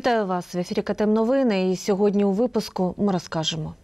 Вітаю вас в ефірі КТМ Новини. І сьогодні у випуску ми розкажемо.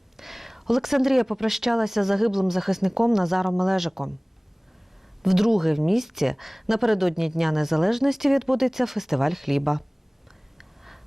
Олександрія попрощалася загиблим захисником Назаром Мележиком. Вдруге в місті напередодні Дня Незалежності відбудеться фестиваль хліба.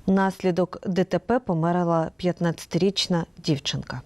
Наслідок ДТП померла 15-річна дівчинка.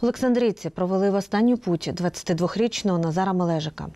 Олександрійці провели в останню путь 22-річного Назара Мележика.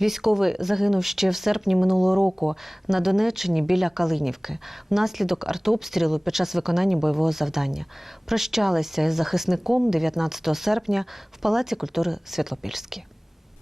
Військовий загинув ще в серпні минулого року на Донеччині біля Калинівки внаслідок артобстрілу під час виконання бойового завдання. Прощалися із захисником 19 серпня в Палаці культури Світлопільській.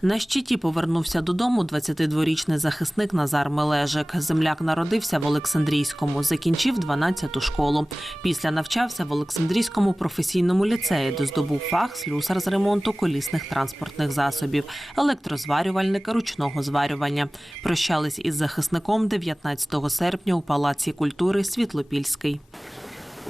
На щиті повернувся додому 22-річний захисник Назар Мележик. Земляк народився в Олександрійському, закінчив 12-ту школу. Після навчався в Олександрійському професійному ліцеї, де здобув фах слюсар з ремонту колісних транспортних засобів, електрозварювальник ручного зварювання. Прощались із захисником 19 серпня у Палаці культури Світлопільський.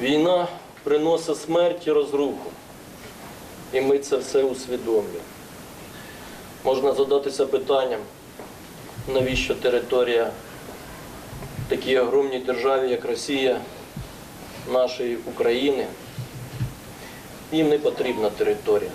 Війна приносить смерть і розруху. І ми це все усвідомлюємо. Можна задатися питанням, навіщо територія такій огромній державі, як Росія, нашої України. Їм не потрібна територія.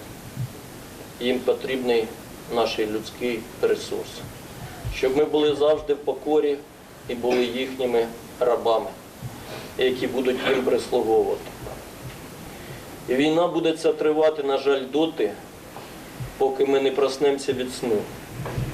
Їм потрібний наш людський ресурс. Щоб ми були завжди в покорі і були їхніми рабами які будуть їм прислуговувати. І війна буде ця тривати, на жаль, доти, поки ми не проснемося від сну,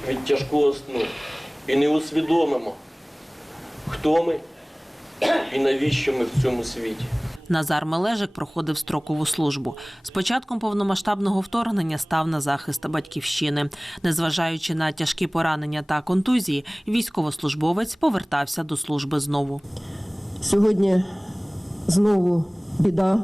від тяжкого сну, і не усвідомимо, хто ми і навіщо ми в цьому світі. Назар Мележик проходив строкову службу. З початком повномасштабного вторгнення став на захист батьківщини. Незважаючи на тяжкі поранення та контузії, військовослужбовець повертався до служби знову. Сьогодні знову біда,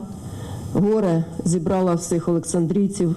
горе зібрала всіх олександрійців,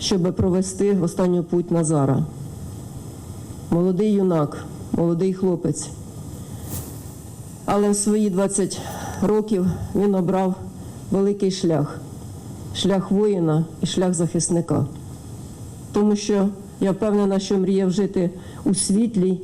щоб провести останню путь Назара. Молодий юнак, молодий хлопець. Але в свої 20 років він обрав великий шлях шлях воїна і шлях захисника. Тому що я впевнена, що мріяв жити у світлій,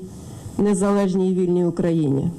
незалежній і вільній Україні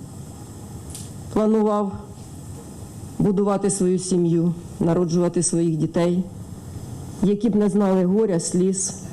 планував будувати свою сім'ю, народжувати своїх дітей, які б не знали горя, сліз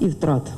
і втрат.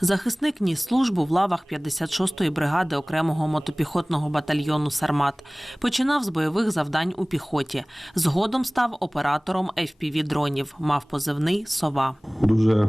Захисник ніс службу в лавах 56-ї бригади окремого мотопіхотного батальйону Сармат. Починав з бойових завдань у піхоті. Згодом став оператором FPV-дронів. Мав позивний Сова. Дуже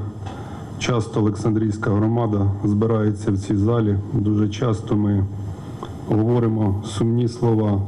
часто Олександрійська громада збирається в цій залі. Дуже часто ми говоримо сумні слова.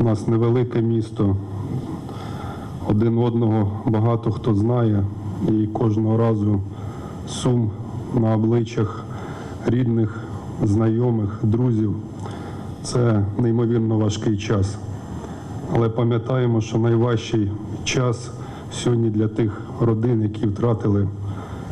У нас невелике місто. Один одного багато хто знає, і кожного разу сум на обличчях рідних, знайомих, друзів. Це неймовірно важкий час. Але пам'ятаємо, що найважчий час сьогодні для тих родин, які втратили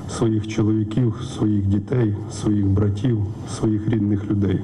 своїх чоловіків, своїх дітей, своїх братів, своїх рідних людей.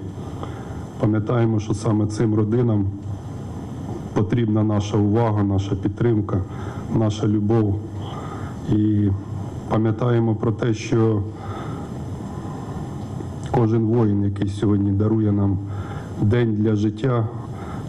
Пам'ятаємо, що саме цим родинам потрібна наша увага, наша підтримка, наша любов. І пам'ятаємо про те, що кожен воїн, який сьогодні дарує нам день для життя,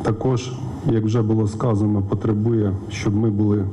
також, як вже було сказано, потребує, щоб ми були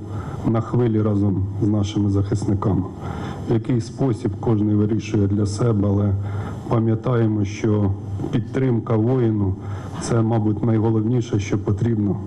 на хвилі разом з нашими захисниками. В який спосіб кожен вирішує для себе, але пам'ятаємо, що підтримка воїну це, мабуть, найголовніше, що потрібно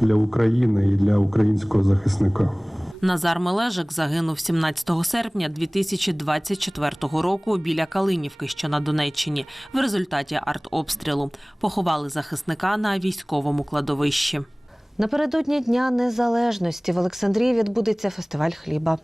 для України і для українського захисника. Назар Мележик загинув 17 серпня 2024 року біля Калинівки, що на Донеччині, в результаті артобстрілу. Поховали захисника на військовому кладовищі. Напередодні Дня Незалежності в Олександрії відбудеться фестиваль хліба.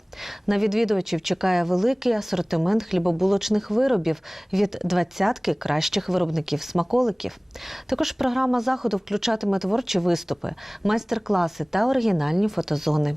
На відвідувачів чекає великий асортимент хлібобулочних виробів від двадцятки кращих виробників смаколиків. Також програма заходу включатиме творчі виступи, майстер-класи та оригінальні фотозони.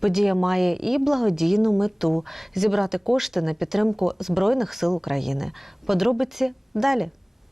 Подія має і благодійну мету зібрати кошти на підтримку Збройних сил України. Подробиці далі.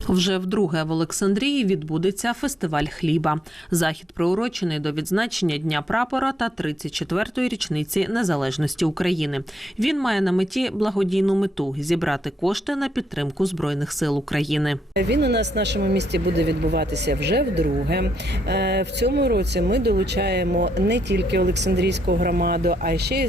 Вже вдруге в Олександрії відбудеться фестиваль хліба. Захід приурочений до відзначення Дня прапора та 34-ї річниці незалежності України. Він має на меті благодійну мету зібрати кошти на підтримку збройних сил України. Він у нас в нашому місті буде відбуватися вже вдруге. Е, В цьому році ми долучаємо не тільки Олександрійську громаду, а ще й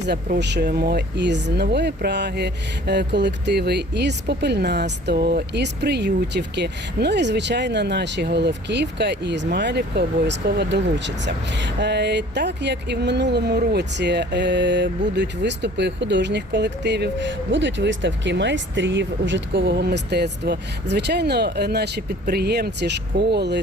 запрошуємо із Нової Праги е, колективи, із Попельнастого, із Приютівки. Ну і звичайно, наші Головківка і Ізмайлівка обов'язково долучаться. Е, Так як і в минулому році е, будуть виступи художніх колективів, будуть виставки майстрів ужиткового мистецтва. Звичайно, е, наші підприємці, школи,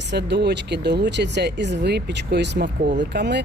садочки долучаться із випічкою, смаколиками.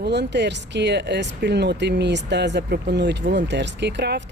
Волонтерські спільноти міста запропонують волонтерський крафт.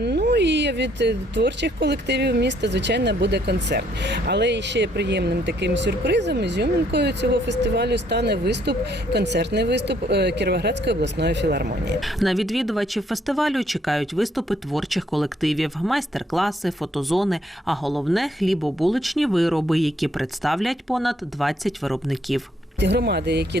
Ну і від творчих колективів міста, звичайно, буде концерт. Але ще приємним таким сюрпризом, ізюмінкою цього фестивалю стане виступ, концертний виступ е, Кіровоградської обласної філармонії. На відвідувачів фестивалю чекають виступи творчих колективів, майстер-класи, фотозони, а головне хлібобуличні вироби, які представлять понад 20 виробників. Громади, які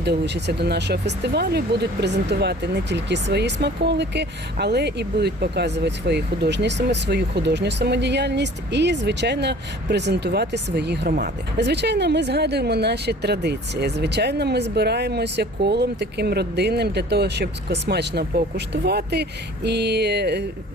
долучаться до нашого фестивалю, будуть презентувати не тільки свої смаколики, але і будуть показувати свої художні свою художню самодіяльність і, звичайно, презентувати свої громади. Звичайно, ми згадуємо наші традиції. Звичайно, ми збираємося колом таким родинним для того, щоб смачно покуштувати і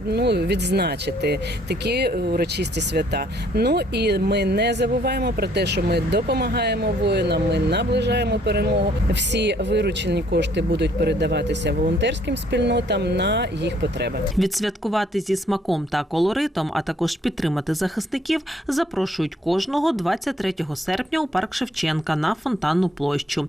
ну, відзначити такі урочисті свята. Ну і ми не забуваємо про те, що ми допомагаємо воїнам, ми наближаємо перемогу. Всі виручені кошти будуть передаватися волонтерським спільнотам на їх потреби. Відсвяткувати зі смаком та колоритом, а також підтримати захисників, запрошують кожного 23 серпня у парк Шевченка на фонтанну площу.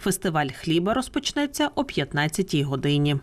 Фестиваль хліба розпочнеться о 15 годині.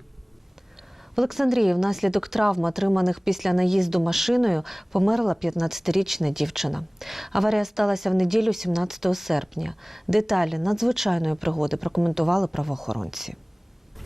В Олександрії внаслідок травм, отриманих після наїзду машиною, померла 15-річна дівчина. Аварія сталася в неділю 17 серпня. Деталі надзвичайної пригоди прокоментували правоохоронці.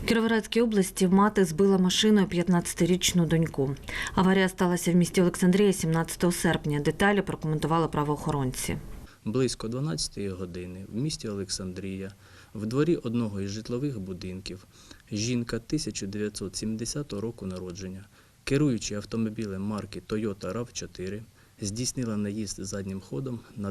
В Кіровоградській області мати збила машиною 15-річну доньку. Аварія сталася в місті Олександрія 17 серпня. Деталі прокоментували правоохоронці. Близько 12 години в місті Олександрія, в дворі одного із житлових будинків, жінка 1970 року народження, керуючи автомобілем марки Toyota RAV4, здійснила наїзд заднім ходом на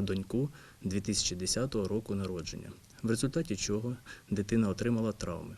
доньку 2010 року народження, в результаті чого дитина отримала травми.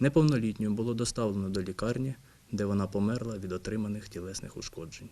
Неповнолітню було доставлено до лікарні, де вона померла від отриманих тілесних ушкоджень.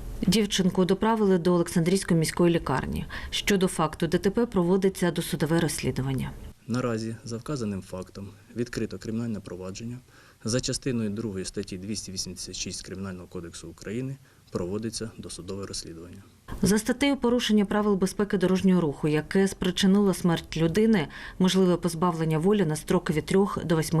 Дівчинку доправили до Олександрійської міської лікарні. Щодо факту ДТП проводиться досудове розслідування. Наразі за вказаним фактом відкрито кримінальне провадження за частиною 2 статті 286 Кримінального кодексу України проводиться досудове розслідування. За статтею порушення правил безпеки дорожнього руху, яке спричинило смерть людини, можливе позбавлення волі на строки від 3 до 8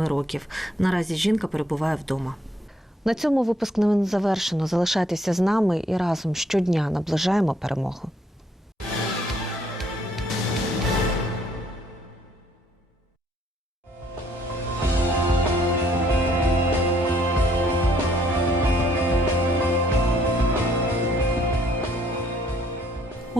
років. Наразі жінка перебуває вдома. На цьому випуск новин завершено. Залишайтеся з нами і разом щодня наближаємо перемогу.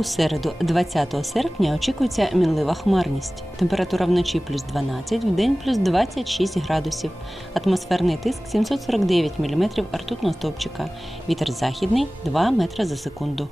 У середу, 20 серпня, очікується мінлива хмарність. Температура вночі плюс 12, вдень плюс 26 градусів. Атмосферний тиск 749 мм ртутного стовпчика. Вітер західний 2 метри за секунду.